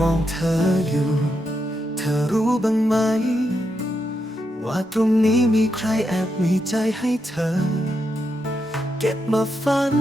มองเธออยู่ เธอรู้บ้างไหม ว่าตรงนี้มีใครแอบมีใจให้เธอ เก็บมาฝัน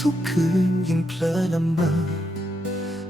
ทุกคืนยิ่งเพลอละเมอ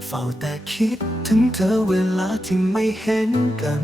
เฝ้าแต่คิดถึงเธอเวลาที่ไม่เห็นกัน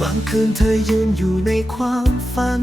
บางคืนเธอยืนอยู่ในความฝัน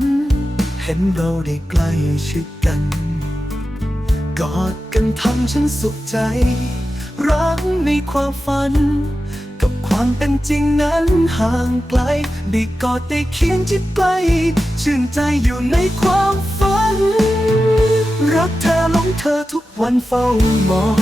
เห็นเราได้ใกล้ชิดกัน กอดกันทำฉันสุขใจ รักในความฝัน กับความเป็นจริงนั้นห่างไกลได้กอดได้เคียงจิตใกล้ชื่นใจอยู่ในความฝัน รักเธอหลงเธอทุกวันเฝ้ามอง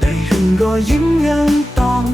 ได้เห็นรอยยิ้มเงินตอง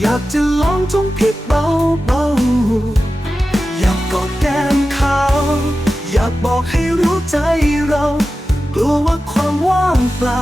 อยากจะลองจงพิดเบาเบาๆอยากกอดแก้มเขา อยากบอกให้รู้ใจเรา กลัวว่าความว่างเปล่า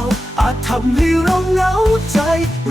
อาจทำให้เราเหงาใจ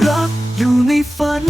รักอยู่ในฝัน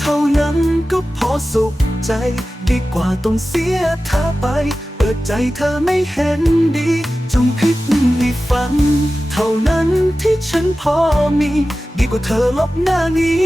เท่านั้นก็พอสุขใจ ดีกว่าต้องเสียเธอไป เปิดใจเธอไม่เห็นดี จงพิดในฝัน เท่านั้นที่ฉันพอมี ดีกว่าเธอลบหน้านี้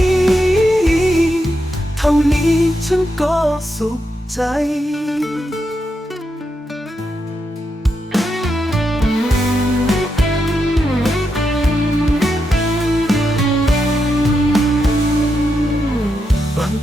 เท่านี้ฉันก็สุขใจ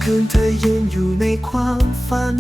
คืนเธอยืนอยู่ในความฝัน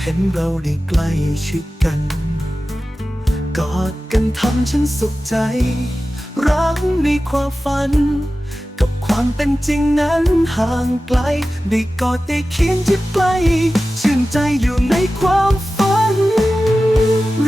เห็นเราได้ใกล้ชิดกัน กอดกันทำฉันสุขใจ รักในความฝัน กับความเป็นจริงนั้นห่างไกลได้กอดได้เคียงจิตใกล้ชื่นใจอยู่ในความฝัน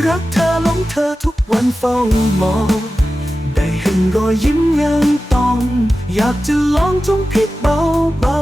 รักเธอหลงเธอทุกวันเฝ้ามองได้เห็นรอยยิ้มยังต้อง อยากจะลองจงพิดเบาเบา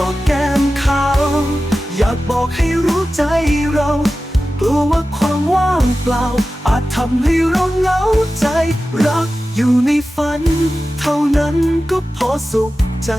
กอดแก้มขาวอยากบอกให้รู้ใจเรากลัวว่าความว่างเปล่า อาจทำให้เราเหงาใจ รักอยู่ในฝัน เท่านั้นก็พอสุขใจ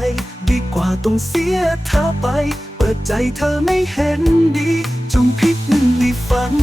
ดีกว่าต้องเสียเธอไป เปิดใจเธอไม่เห็นดี จงพิกในฝัน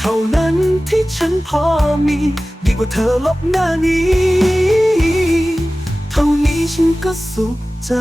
เท่านั้นที่ฉันพอมี ดีกว่าเธอลบหน้านี้ เท่านี้ฉันก็สุขใจ